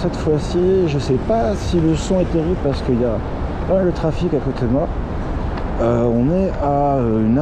cette fois-ci, je sais pas si le son est terrible parce qu'il y a pas mal de trafic à côté de moi. Euh, on est à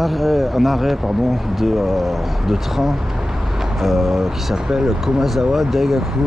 arrêt, un arrêt euh, de train euh, qui s'appelle Komazawa Daigaku.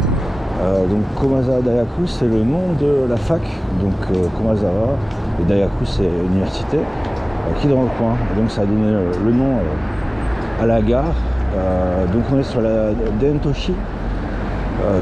Euh, donc Komazawa Daigaku, c'est le nom de la fac. Donc euh, Komazawa et Daigaku, c'est l'université euh, qui est dans le coin. Donc ça a donné euh, le nom euh, à la gare. Euh, donc on est sur la Dentoshi euh,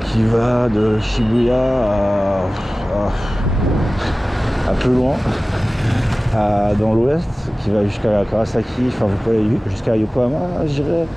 qui va de Shibuya à, peu loin, dans l'ouest, qui va jusqu'à Kawasaki, enfin vous pouvez aller jusqu'à Yokohama, je dirais.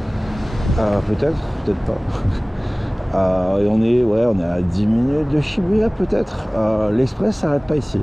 Euh, peut-être, peut-être pas. Euh, et on est, ouais, on est à 10 minutes de Shibuya peut-être. Euh, L'express s'arrête pas ici.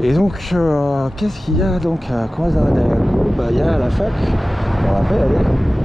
Et donc, euh, qu'est-ce qu'il y a donc à Bah, il y a la fac. On va pas y aller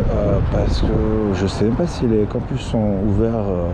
euh, parce que je sais même pas si les campus sont ouverts euh,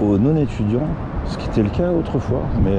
aux non-étudiants, ce qui était le cas autrefois. Mais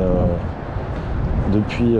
depuis,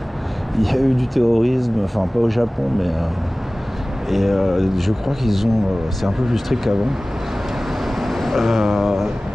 il y a eu du terrorisme, enfin pas au Japon, mais et je crois qu'ils ont, c'est un peu plus strict qu'avant.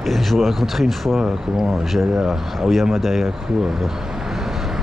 Et je vous raconterai une fois comment j'allais à, à Oyama Daigaku euh,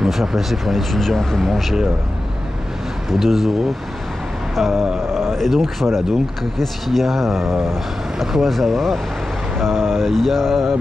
me faire passer pour un étudiant pour manger euh, pour 2 euros. Euh, et donc voilà, donc qu'est-ce qu'il y a euh, à Kawazawa Euh, Il y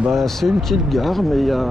bah, c'est une petite gare, mais il y a,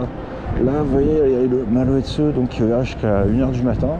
là vous voyez, il y a le Maruetsu, donc qui ouvert jusqu'à 1h du matin,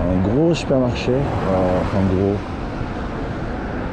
un gros supermarché, euh, enfin gros,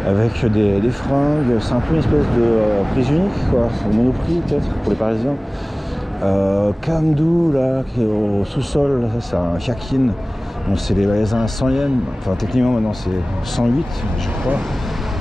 avec des, des fringues, c'est un peu une espèce de prise unique, quoi, monoprix peut-être pour les Parisiens. Euh, Kamdu, là, qui est au sous-sol, c'est un Yakin. Bon, c'est les magasins à 100 yens. Enfin, techniquement, maintenant, c'est 108, je crois.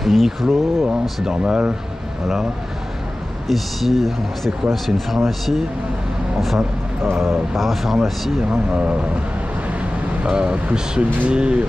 Uniqlo, hein, c'est normal. Voilà. Ici, c'est quoi? C'est une pharmacie? Enfin, euh, parapharmacie. Hein, euh, euh,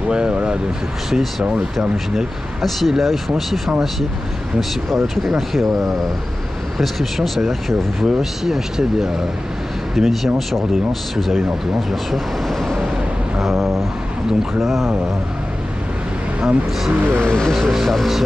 ouais, voilà. Donc, Kusuli, c'est vraiment le terme générique. Ah, si, là, ils font aussi pharmacie. Donc, oh, le truc est marqué euh, prescription, ça veut dire que vous pouvez aussi acheter des, euh, des médicaments sur ordonnance, si vous avez une ordonnance, bien sûr. Euh, donc là, euh, un petit, c'est un petit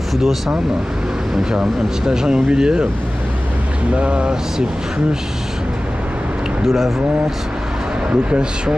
Fudosan, donc un, un petit agent immobilier. Là, c'est plus de la vente, location.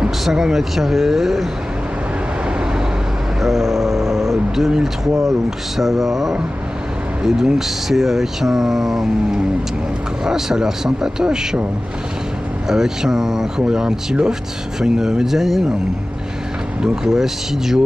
Donc 50 mètres carrés. Euh, 2003, donc ça va. Et donc c'est avec un... Ah, ça a l'air sympatoche. Avec un, comment dire, un petit loft, enfin une mezzanine. Donc ouais, studio.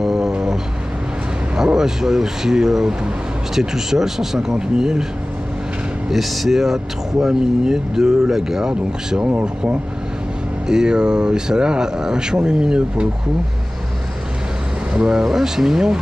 euh, Ah ouais, c'est, euh, j'étais tout seul, 150 000. Et c'est à 3 minutes de la gare, donc c'est vraiment dans le coin. Et, euh, et ça a l'air vachement lumineux pour le coup. Ah bah ouais, c'est mignon.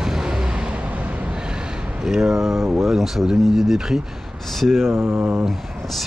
Et euh, ouais, donc ça vous donne une idée des prix. C'est euh,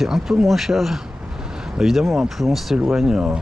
un peu moins cher. Évidemment, hein, plus on s'éloigne, euh,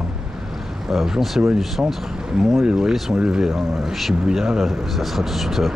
euh, plus on s'éloigne du centre, moins les loyers sont élevés. hein. Shibuya, ça sera tout de suite euh,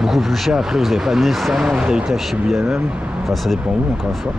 beaucoup plus cher. Après, vous n'avez pas nécessairement envie d'habiter à Shibuya même. Enfin, ça dépend où, encore une fois.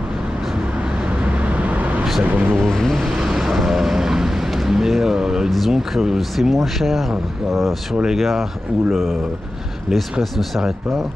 Puis ça dépend de vos revenus. Mais euh, disons que c'est moins cher euh, sur les gares où le- l'express ne s'arrête pas.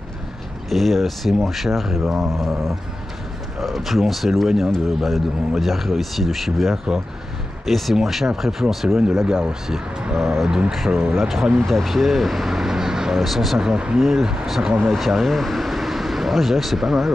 Et euh, c'est moins cher, et ben, euh, euh, plus on s'éloigne hein, bah, de- on va dire ici de Shibuya quoi. Et c'est moins cher après plus on s'éloigne de la gare aussi. Donc là 3 minutes à pied, euh, 150 000, 50 mètres carrés, je dirais que c'est pas mal.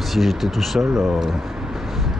Si j'étais tout seul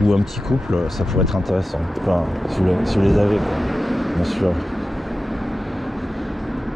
ou un petit couple, ça pourrait être intéressant. Enfin, si vous, les avez, bien sûr.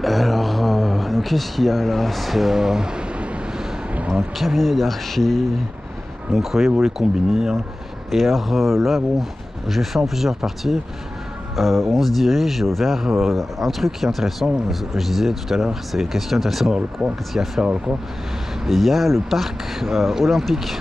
Alors, euh, qu'est-ce qu'il y a là? C'est euh, un cabinet d'archi. Donc vous voyez, vous les combinez. hein. Et alors euh, là, bon, j'ai fait en plusieurs parties. On se dirige vers un truc qui est intéressant. Je disais tout à l'heure, c'est qu'est-ce qui est intéressant dans le coin, qu'est-ce qu'il y a à faire dans le coin? Il y a le parc olympique.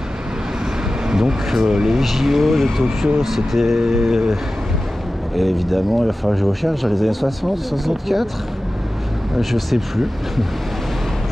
Donc euh, les JO de Tokyo, c'était évidemment, il va falloir que je recherche dans les années 60, 64, euh, je sais plus.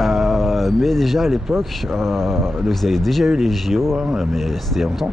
Euh, mais déjà à l'époque, euh, ils avaient déjà eu les JO, hein, mais c'était longtemps.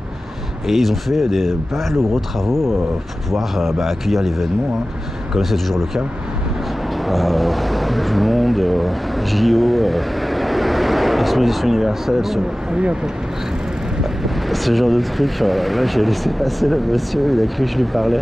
Et ils ont fait des, pas gros travaux euh, pour pouvoir euh, bah, accueillir l'événement, hein, comme c'est toujours le cas. Euh, du monde, euh, JO, euh, exposition universelle, ce, ce genre de truc. Là, j'ai laissé passer le monsieur, il a cru que je lui parlais.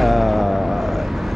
Euh,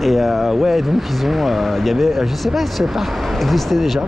et euh, ouais, donc ils ont. euh, Il y avait. Je sais pas si le parc existait déjà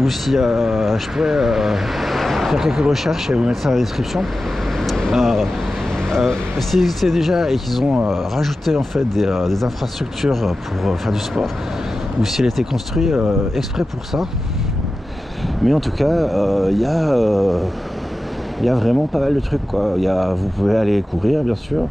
ou si je pourrais faire quelques recherches et vous mettre ça dans la description. Euh, S'il existait déjà et qu'ils ont rajouté en fait des, infrastructures pour faire du sport, ou s'il a été construit exprès pour ça. Mais en tout cas, il y a il y a vraiment pas mal de trucs quoi. Il y a, vous pouvez aller courir bien sûr.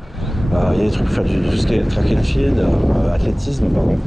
Euh, il y a des trucs pour faire du, ski- track and field, euh, athlétisme pardon.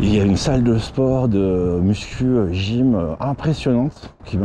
Il y a une salle de sport, de muscu, euh, gym impressionnante qui,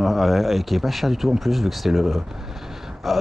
et qui est pas chère du tout en plus vu que c'était le.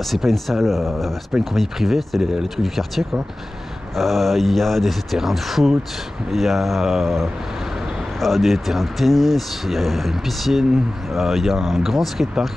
c'est pas une salle, c'est pas une compagnie privée, c'est les, les trucs du quartier quoi. Il y a des terrains de foot, il y a des terrains de tennis, il y a une piscine, il y a un grand skatepark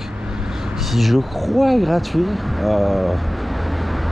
qui je crois est gratuit. Euh,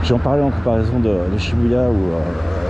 J'en parlais en comparaison de, Shibuya où euh,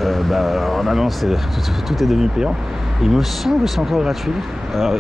euh, bah, tout, est devenu payant. Il me semble que c'est encore gratuit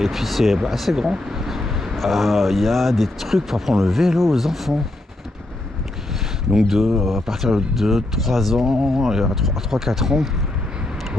et puis c'est assez grand. Il y a des trucs pour apprendre le vélo aux enfants. Donc de, à partir de 3 ans, euh, à 3-4 ans,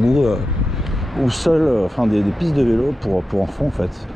ou, seul, enfin des, pistes de vélo pour, pour enfants en fait.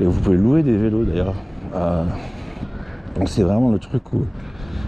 Et vous pouvez louer des vélos d'ailleurs. Donc c'est vraiment le truc où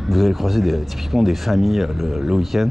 vous allez croiser des, typiquement des familles euh, le, week-end.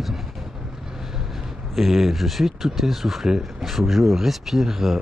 Et je suis tout essoufflé. Il faut que je respire. euh.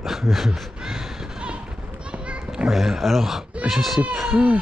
Alors, je sais plus.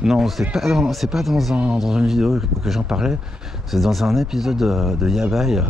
Non, c'est pas dans, pas dans, un- une vidéo que j'en parlais. C'est dans un épisode de, de Yabai, euh,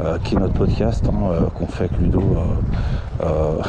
euh, qui est notre podcast hein, euh, qu'on fait avec Ludo. euh, euh,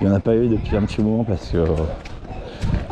il n'y en a pas eu depuis un petit moment parce que euh,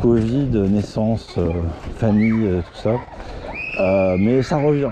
Covid, naissance, euh, famille, euh, tout ça. Euh, mais ça revient.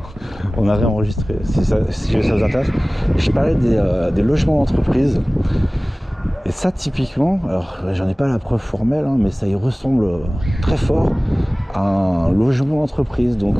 On a réenregistré. Si ça, vous intéresse. Je parlais des, logements d'entreprise. Et ça, typiquement, alors j'en ai pas la preuve formelle, hein, mais ça y ressemble très fort à un logement d'entreprise. Donc,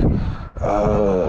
euh,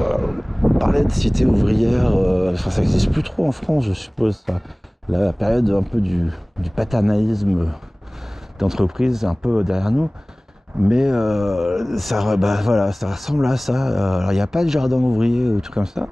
parlait de cité ouvrière, enfin, ça n'existe plus trop en France, je suppose. La période un peu du, du paternalisme d'entreprise un peu derrière nous. Mais euh, ça, bah, voilà, ça ressemble à ça. Euh, alors, il n'y a pas de jardin ouvrier ou tout comme ça.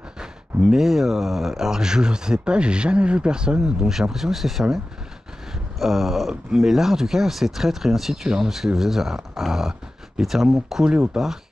Mais euh, alors je ne sais pas, j'ai jamais vu personne, donc j'ai l'impression que c'est fermé. Mais là, en tout cas, c'est très très bien situé, hein, parce que vous êtes à, littéralement collé au parc.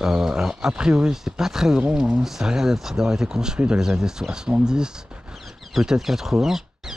Alors, a priori, c'est pas très grand, hein, ça a l'air d'avoir été construit dans les années 70, peut-être 80,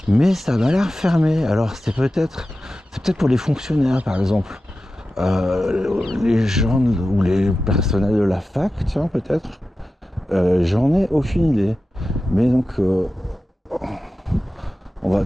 mais ça m'a l'air fermé. Alors, c'est peut-être peut-être pour les fonctionnaires, par exemple. Euh, les gens ou les personnels de la fac, tiens, peut-être. Euh, J'en ai aucune idée. Mais donc, euh, on va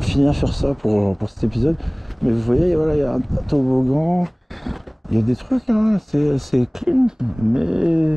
finir sur ça pour, pour cet épisode. Mais vous voyez, voilà, il y a un toboggan, il y a des trucs, hein, c'est clean, mais,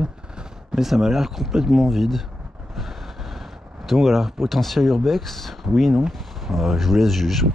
mais ça m'a l'air complètement vide. Donc voilà, potentiel urbex, oui, non, je vous laisse juger.